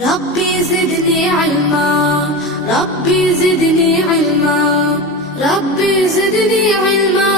ربي زدني علما ربي زدني علما ربي زدني علما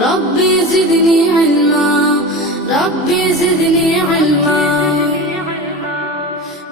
ربي زدني علما ربي زدني علما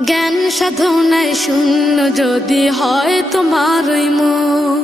জ্ঞান সাধনায় শূন্য যদি হয় তোমার ওই মন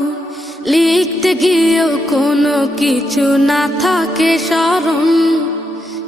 লিখতে গিয়েও কোনো কিছু না থাকে স্মরণ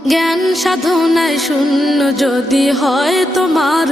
জ্ঞান সাধনায় শূন্য যদি হয় তোমার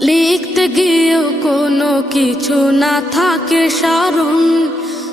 লিখতে গিয়েও কোনো কিছু না থাকে স্মরণ।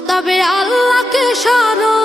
তবে আল্লাহকে সারো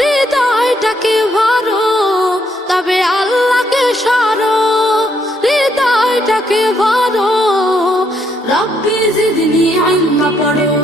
হৃদয়টাকে ভরো। তবে আল্লাহকে সারো হৃদয়টাকে ভরো। রব্বি জিদনি ইলমা পড়ো,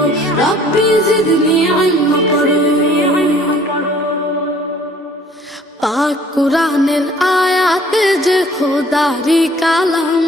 রব্বি জিদনি ইলমা পড়ো। পাক আয়াতে যে খোদারি কালাম,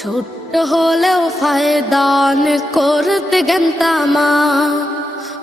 ছোট্ট হলেও ফায়দান করতে গেন্তামা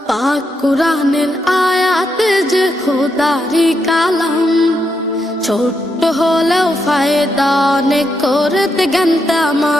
পাক কুরআনের আয়াতে যে খোদারি কালাম, ছোট্ট হলেও ফায়দান করতে গেন্তামা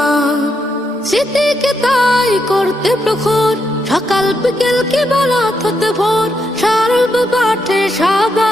স্মৃতিকে তাই করতে প্রখর, সকাল বিকেল কি বরাত হতে ভোর সর্ব পাঠে রবকে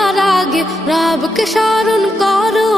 স্মরণ করো।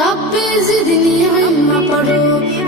রব্বি জিদনি ইলমা পড়ো,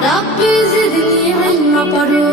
রব্বি জিদনি ইলমা পড়ো,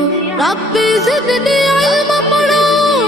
রব্বি জিদনি ইলমা পড়ো,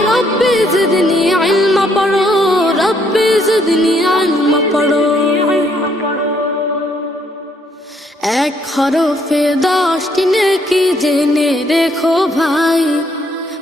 রব্বি জিদনি ইলমা পড়ো, রব্বি জিদনি ইলমা পড়ো। এক হরফে দশটি নেকি জেনে রেখো ভাই।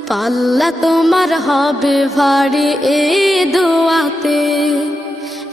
পাল্লা তোমার হবে ভারী এই দোয়াতে।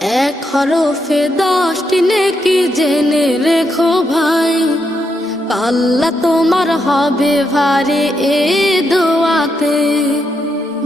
এক হরফে দশটি নেকি জেনে রেখো ভাই। পাল্লা তোমার হবে ভারী এই দোয়াতে।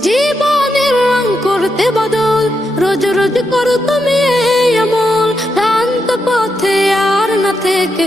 জীবনের রং করতে বদল, রোজ রোজ করো তুমি এই আমল। শান্ত পথে আর না থেকে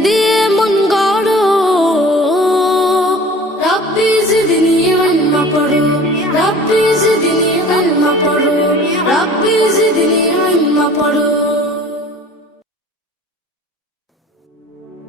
দিয়ে মন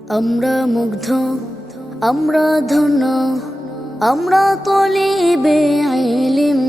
আমরা মুগ্ধ, আমরা ধন্য, আমরা তলিবে আইলিম।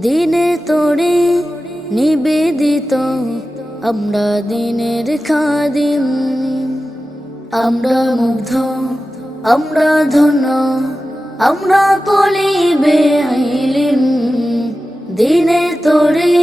দিনে তোরে নিবেদিত, আমরা দিনের খাদিম। আমরা মুগ্ধ, আমরা ধন্য, আমরা তলিবে আইলিম। দিনে তোরে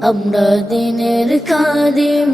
আমরা দিনের খাদিম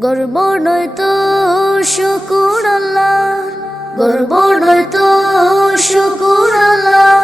গর্ব নয়তো শুকুর আল্লাহ গর্ব নয়তো শুকুর আল্লাহ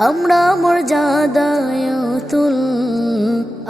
আমরা মর্যাদায় তুল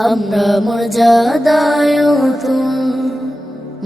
আমরা মর্যাদায় তুল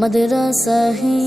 মাদ্রাসাহি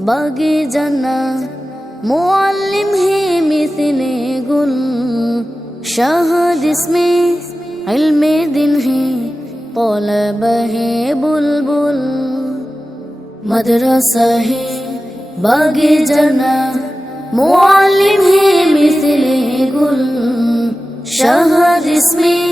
বাগে জানা মুআল্লিম হে মিথিলে গুল শাহাদ ইসমে علمِ دن ہے طلب ہے بلبل مدرسہ ہے باغ جنا معلم ہے مثل گل شہد اس میں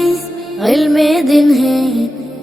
علم دن ہے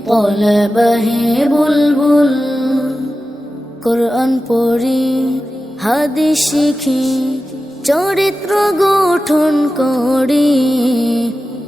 طلب ہے بلبل কোরআন পড়ি হাদিস শিখি চরিত্র গঠন করি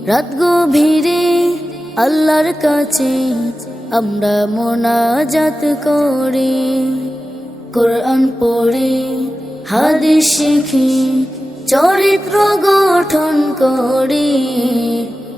রাত গভীরে আল্লাহর কাছে আমরা মোনাজাত করি কোরআন পড়ি, হাদিস শিখি, চরিত্র গঠন করি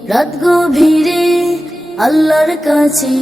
রাত গভীরে আল্লাহর কাছে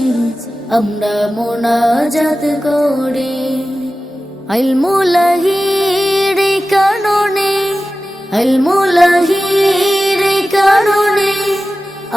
আমরা মোনাজাত করি। আলমুলাহির কারণে আলমুলাহির কারণে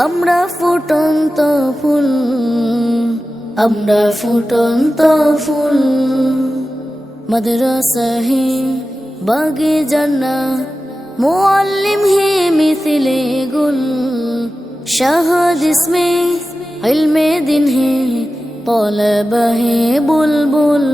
আমরা ফুটন্ত ফুল, আমরা ফুটন্ত ফুল। মদরসাহে বাগে জান্না মুআল্লিম হে মিথিলে গুল। শাহ ইসমে ইলমে দিন হে طلبه বুলবুল।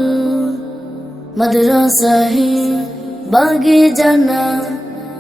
মদরসাহে বাগে জান্না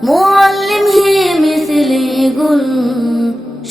মুআল্লিম হে মিথিলে গুল।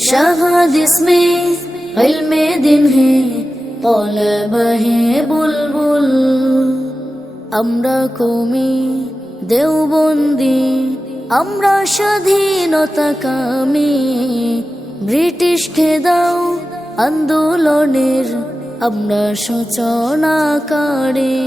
शहद इसमें ইলমে দিন হে তলব হে বুলবুল আমরা কমি দেওবন্দি আমরা স্বাধীনতা কামি ব্রিটিশ খেদাও আন্দোলনের আমরা সূচনাকারী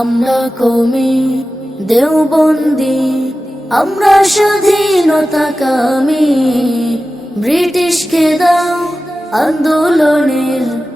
আমরা কমি দেওবন্দি আমরা স্বাধীনতা কামি ব্রিটিশ দাও আন্দোলনের